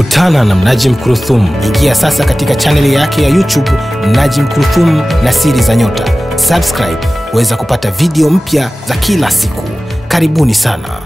Kutana na Najim Kurthum. Ingia sasa katika chaneli yake ya YouTube Najim Kurthum na siri za nyota. Subscribe kuweza kupata video mpya za kila siku. Karibuni sana.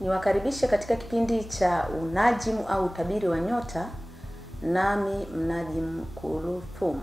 Niwakaribishe katika kipindi cha unajimu au utabiri wa nyota, nami Mnajimu Kurthum.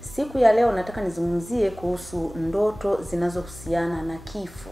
Siku ya leo nataka nizungumzie kuhusu ndoto zinazohusiana na kifo.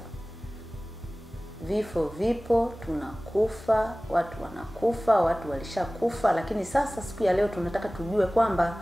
Vifo vipo, tunakufa, watu wanakufa, watu walishakufa, lakini sasa siku ya leo tunataka tujue kwamba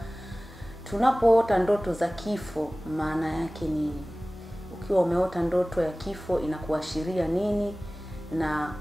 tunapoota ndoto za kifo maana yake nini? Ukiwa umeota ndoto ya kifo inakuashiria nini? na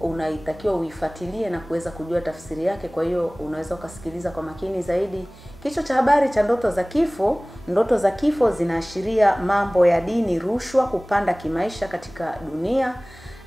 unaitakiwa uifuatilie na kuweza kujua tafsiri yake. Kwa hiyo unaweza ukasikiliza kwa makini zaidi. Kichwa cha habari cha ndoto za kifo. Ndoto za kifo zinaashiria mambo ya dini, rushwa, kupanda kimaisha katika dunia,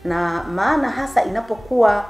na maana hasa inapokuwa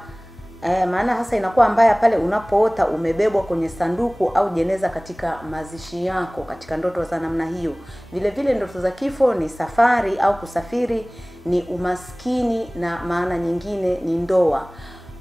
eh, maana hasa inakuwa mbaya pale unapoota umebebwa kwenye sanduku au jeneza katika mazishi yako, katika ndoto za namna hiyo. Vile vile ndoto za kifo ni safari au kusafiri, ni umaskini na maana nyingine ni ndoa.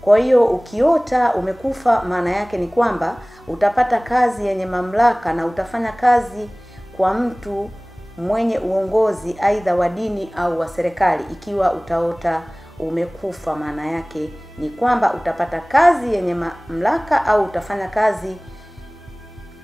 Kwa hiyo ukiota umekufa, maana yake ni kwamba utapata kazi yenye mamlaka na utafanya kazi kwa mtu mwenye uongozi, aidha wa dini au wa serikali. Ikiwa utaota umekufa, maana yake ni kwamba utapata kazi yenye mamlaka au utafanya kazi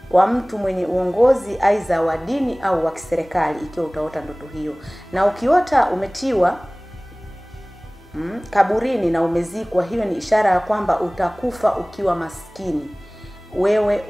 kwa mtu mwenye uongozi aidha wa dini au wa kiserikali, ikiwa utaota ndoto hiyo. Na ukiota umetiwa mm, kaburini na umezikwa, hiyo ni ishara ya kwamba utakufa ukiwa maskini. Wewe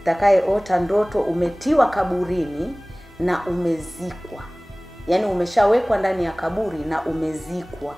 utakayeota ndoto umetiwa kaburini na umezikwa, yaani umeshawekwa ndani ya kaburi na umezikwa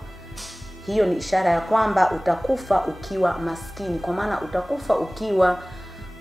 hiyo ni ishara ya kwamba utakufa ukiwa maskini, kwa maana utakufa ukiwa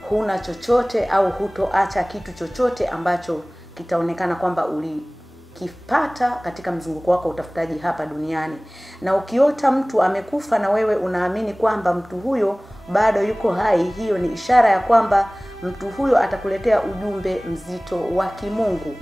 huna chochote au hutoacha kitu chochote ambacho kitaonekana kwamba ulikipata katika mzunguko wako utafutaji hapa duniani. Na ukiota mtu amekufa na wewe unaamini kwamba mtu huyo bado yuko hai, hiyo ni ishara ya kwamba mtu huyo atakuletea ujumbe mzito wa kimungu.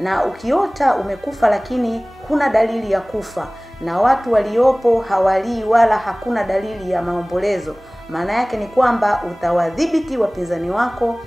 Na ukiota umekufa lakini huna dalili ya kufa na watu waliopo hawalii wala hakuna dalili ya maombolezo, maana yake ni kwamba utawadhibiti wapinzani wako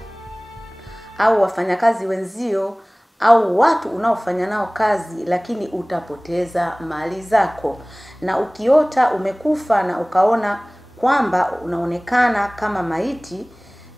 au wafanyakazi wenzio au watu unaofanya nao kazi, lakini utapoteza mali zako. Na ukiota umekufa na ukaona kwamba unaonekana kama maiti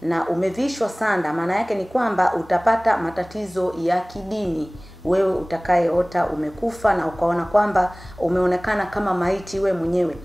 na umevishwa sanda, maana yake ni kwamba utapata matatizo ya kidini wewe utakayeota umekufa na ukaona kwamba umeonekana kama maiti we mwenyewe.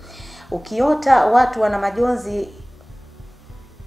Ukiota watu wana majonzi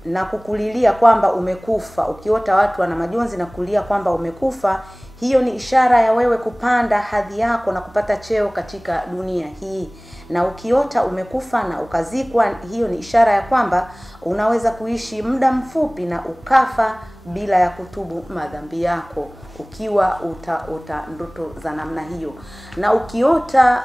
na kukulilia kwamba umekufa, ukiota watu wana majonzi na kulia kwamba umekufa, hiyo ni ishara ya wewe kupanda hadhi yako na kupata cheo katika dunia hii. Na ukiota umekufa na ukazikwa, hiyo ni ishara ya kwamba unaweza kuishi muda mfupi na ukafa bila ya kutubu madhambi yako ukiwa utaota ndoto za namna hiyo. Na ukiota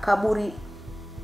kaburi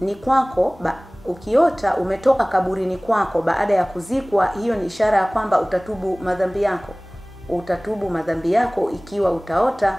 ni kwako ba, ukiota umetoka kaburini kwako baada ya kuzikwa, hiyo ni ishara ya kwamba utatubu madhambi yako, utatubu madhambi yako ikiwa utaota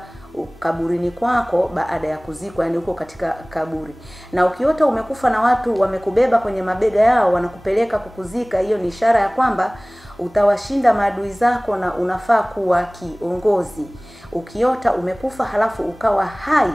kaburini kwako baada ya kuzikwa, yani uko katika kaburi. Na ukiota umekufa na watu wamekubeba kwenye mabega yao wanakupeleka kukuzika, hiyo ni ishara ya kwamba utawashinda maadui zako na unafaa kuwa kiongozi. Ukiota umekufa halafu ukawa hai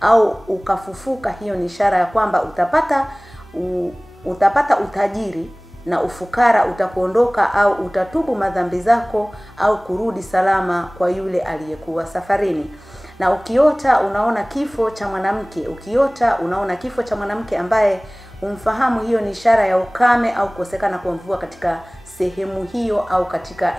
au ukafufuka, hiyo ni ishara ya kwamba utapata u, utapata utajiri na ufukara utakuondoka, au utatubu madhambi zako au kurudi salama kwa yule aliyekuwa safarini. Na ukiota unaona kifo cha mwanamke, ukiota unaona kifo cha mwanamke ambaye umfahamu, hiyo ni ishara ya ukame au kukosekana kwa mvua katika sehemu hiyo au katika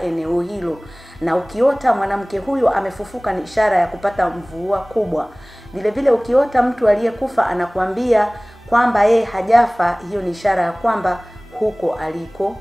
eneo hilo. Na ukiota mwanamke huyo amefufuka, ni ishara ya kupata mvua kubwa. Vile vile ukiota mtu aliyekufa anakuambia kwamba yeye hajafa, hiyo ni ishara ya kwamba huko aliko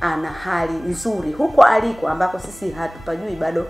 ana hali nzuri, huko aliko ambako sisi hatupajui bado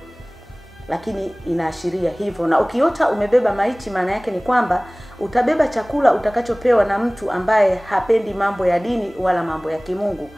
lakini inaashiria hivyo. Na ukiota umebeba maiti, maana yake ni kwamba utabeba chakula utakachopewa na mtu ambaye hapendi mambo ya dini wala mambo ya kimungu.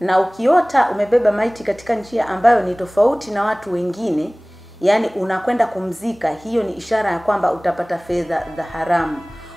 Na ukiota umebeba maiti katika njia ambayo ni tofauti na watu wengine, yaani unakwenda kumzika, hiyo ni ishara ya kwamba utapata fedha za haramu.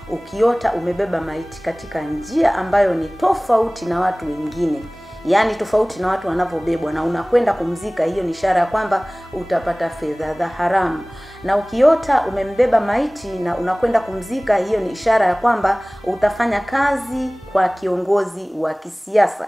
Ukiota umebeba maiti katika njia ambayo ni tofauti na watu wengine, yaani tofauti na watu wanavyobebwa, na unakwenda kumzika, hiyo ni ishara ya kwamba utapata fedha za haramu. Na ukiota umembeba maiti na unakwenda kumzika, hiyo ni ishara ya kwamba utafanya kazi kwa kiongozi wa kisiasa.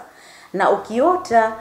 Na ukiota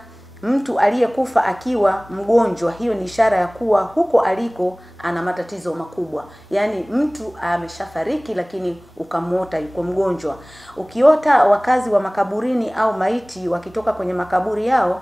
mtu aliyekufa akiwa mgonjwa, hiyo ni ishara ya kuwa huko aliko ana matatizo makubwa, yaani mtu ameshafariki lakini ukamwota yuko mgonjwa. Ukiota wakazi wa makaburini au maiti wakitoka kwenye makaburi yao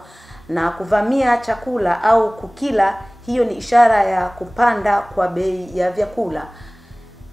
na kuvamia chakula au kukila, hiyo ni ishara ya kupanda kwa bei ya vyakula.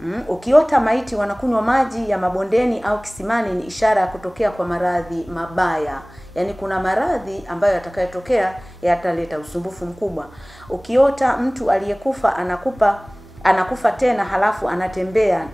Mm, ukiota maiti wanakunywa maji ya mabondeni au kisimani ni ishara ya kutokea kwa maradhi mabaya. Yaani kuna maradhi ambayo yatakayotokea yataleta usumbufu mkubwa. Ukiota mtu aliyekufa anakupa anakufa tena halafu anatembea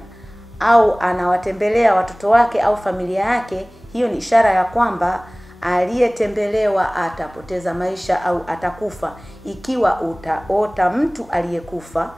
au anawatembelea watoto wake au familia yake, hiyo ni ishara ya kwamba aliyetembelewa atapoteza maisha au atakufa. Ikiwa utaota mtu aliyekufa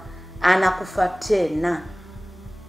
anakufa tena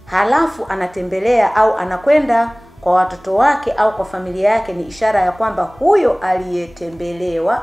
halafu anatembelea au anakwenda kwa watoto wake au kwa familia yake, ni ishara ya kwamba huyo aliyetembelewa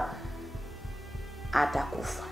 atakufa.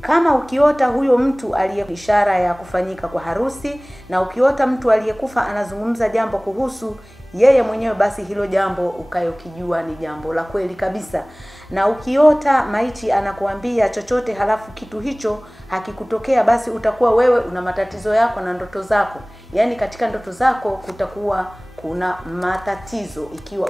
Kama ukiota huyo mtu aliye, ishara ya kufanyika kwa harusi, na ukiota mtu aliyekufa anazungumza jambo kuhusu yeye mwenyewe, basi hilo jambo ukayokijua ni jambo la kweli kabisa. Na ukiota maiti anakuambia chochote halafu kitu hicho hakikutokea, basi utakuwa wewe una matatizo yako na ndoto zako, yaani katika ndoto zako kutakuwa kuna matatizo ikiwa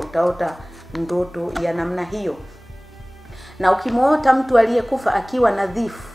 utaota ndoto ya namna hiyo. Na ukimwota mtu aliyekufa akiwa nadhifu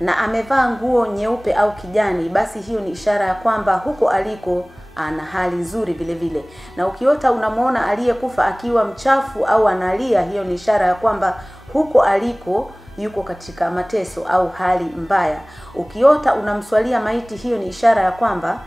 na amevaa nguo nyeupe au kijani, basi hiyo ni ishara ya kwamba huko aliko ana hali nzuri vile vile. Na ukiota unamwona aliyekufa akiwa mchafu au analia, hiyo ni ishara ya kwamba huko aliko yuko katika mateso au hali mbaya. Ukiota unamswalia maiti, hiyo ni ishara ya kwamba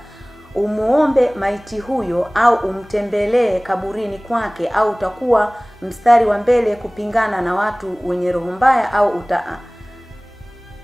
umuombe maiti huyo au umtembelee kaburini kwake, au utakuwa mstari wa mbele kupingana na watu wenye roho mbaya, au uta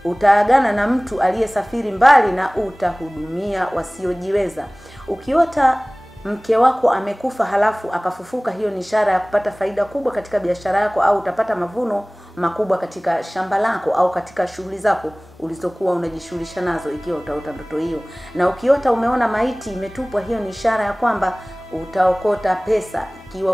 utaagana na mtu aliyesafiri mbali na utahudumia wasiojiweza. Ukiota mke wako amekufa halafu akafufuka, hiyo ni ishara ya kupata faida kubwa katika biashara yako, au utapata mavuno makubwa katika shamba lako au katika shughuli zako ulizokuwa unajishughulisha nazo, ikiwa utaota ndoto hiyo. Na ukiota umeona maiti imetupwa, hiyo ni ishara ya kwamba utaokota pesa. Ikiwa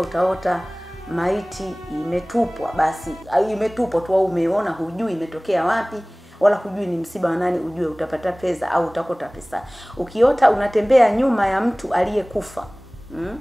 utaota maiti imetupwa, basi imetupwa tu au umeona, hujui imetokea wapi wala hujui ni msiba wa nani, ujue utapata pesa au utakota pesa. Ukiota unatembea nyuma ya mtu aliyekufa mm?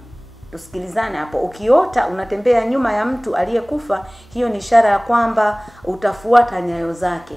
Tusikilizane hapo. Ukiota unatembea nyuma ya mtu aliyekufa, hiyo ni ishara ya kwamba utafuata nyayo zake.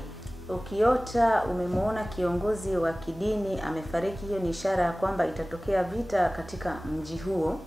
Ukiota umemwona kiongozi wa kidini amefariki, hiyo ni ishara ya kwamba itatokea vita katika mji huo.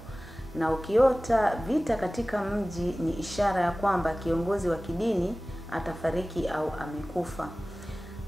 Na ukiota vita katika mji, ni ishara ya kwamba kiongozi wa kidini atafariki au amekufa.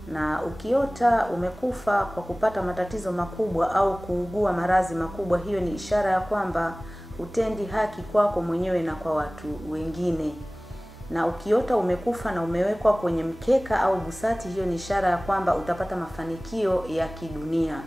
Na ukiota umekufa kwa kupata matatizo makubwa au kuugua maradhi makubwa, hiyo ni ishara ya kwamba hutendi haki kwako mwenyewe na kwa watu wengine. Na ukiota umekufa na umewekwa kwenye mkeka au busati, hiyo ni ishara ya kwamba utapata mafanikio ya kidunia.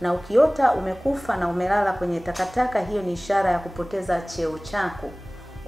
Na ukiota umekufa na umelala kwenye takataka, hiyo ni ishara ya kupoteza cheo chako.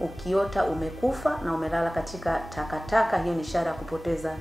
Ukiota umekufa na umelala katika takataka, hiyo ni ishara ya kupoteza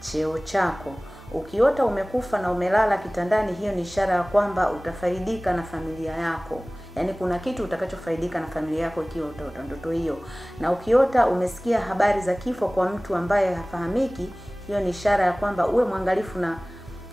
cheo chako. Ukiota umekufa na umelala kitandani, hiyo ni ishara ya kwamba utafaidika na familia yako, yaani kuna kitu utakachofaidika na familia yako ikiwa utaota ndoto hiyo. Na ukiota umesikia habari za kifo kwa mtu ambaye hafahamiki, hiyo ni ishara ya kwamba uwe mwangalifu na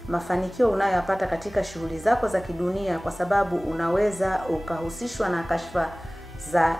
mafanikio unayoyapata katika shughuli zako za kidunia, kwa sababu unaweza ukahusishwa na kashfa za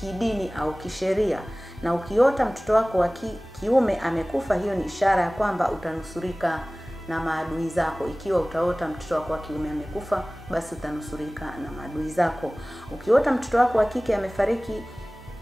kidini au kisheria. Na ukiota mtoto wako wa ki, kiume amekufa, hiyo ni ishara ya kwamba utanusurika na maadui zako. Ikiwa utaota mtoto wako wa kiume amekufa, basi utanusurika na maadui zako. Ukiota mtoto wako wa kike amefariki,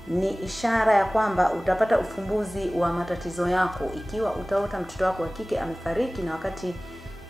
ni ishara ya kwamba utapata ufumbuzi wa matatizo yako. Ikiwa utaota mtoto wako wa kike amefariki na wakati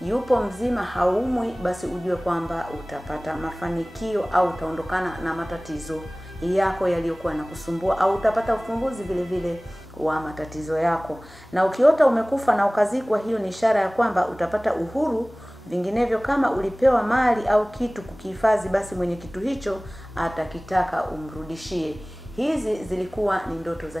yupo mzima haumwi, basi ujue kwamba utapata mafanikio au utaondokana na matatizo yako yaliyokuwa na kusumbua au utapata ufumbuzi vile vile wa matatizo yako. Na ukiota umekufa na ukazikwa, hiyo ni ishara ya kwamba utapata uhuru. Vinginevyo, kama ulipewa mali au kitu kukihifadhi, basi mwenye kitu hicho atakitaka umrudishie. Hizi zilikuwa ni ndoto za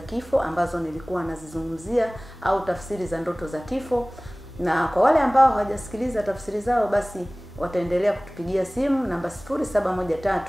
kifo ambazo nilikuwa nazizungumzia au tafsiri za ndoto za kifo, na kwa wale ambao hawajasikiliza tafsiri zao, basi wataendelea kutupigia simu namba 0713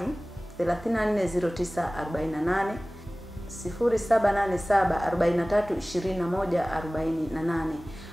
340948 0787432148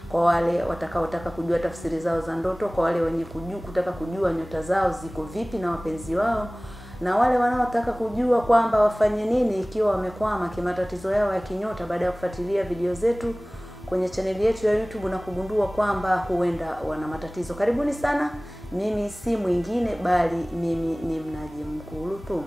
kwa wale watakaotaka kujua tafsiri zao za ndoto, kwa wale wenye kujua, kutaka kujua nyota zao ziko vipi na wapenzi wao, na wale wanaotaka kujua kwamba wafanye nini ikiwa wamekwama kimatatizo yao ya kinyota, baada ya kufuatilia video zetu kwenye chaneli yetu ya YouTube na kugundua kwamba huenda wana matatizo. Karibuni sana. Mimi si mwingine bali mimi ni Mnaji Mkuruthum.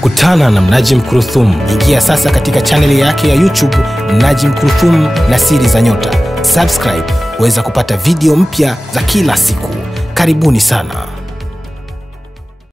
Kutana na Mnaji Mkuruthum, Ingia sasa katika chaneli yake ya YouTube Mnaji Mkuruthum na siri za nyota. Subscribe uweza kupata video mpya za kila siku. Karibuni sana.